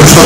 Eu s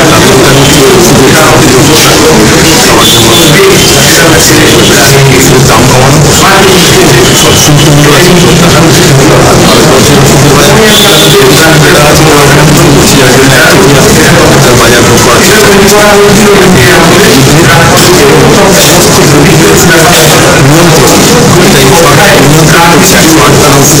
Gracias. মুক্ত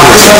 ভাষা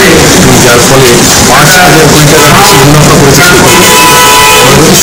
যার ফলে ভাষা বিজ্ঞান উন্নত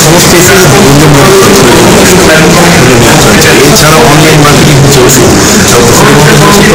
সমস্ত সংস্কৃতি এছাড়া অনলাইন মার্কেটিং হচ্ছে ওষুধ বসে আছে যে রকম ভাবে কি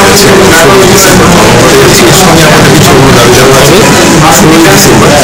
ব্যবসা করছে 정보 공개 받는 양호 그러니까 미국에 관심을 가지고 있는 거예요.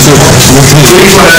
That's basically what it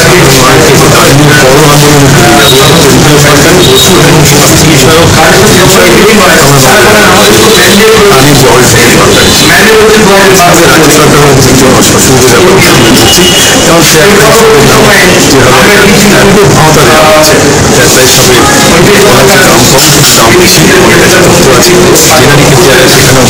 is.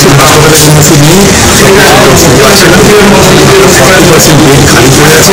수많은 신분이 생각하고 저런 모습들을 생각하는 모습이 강조 그래서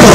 무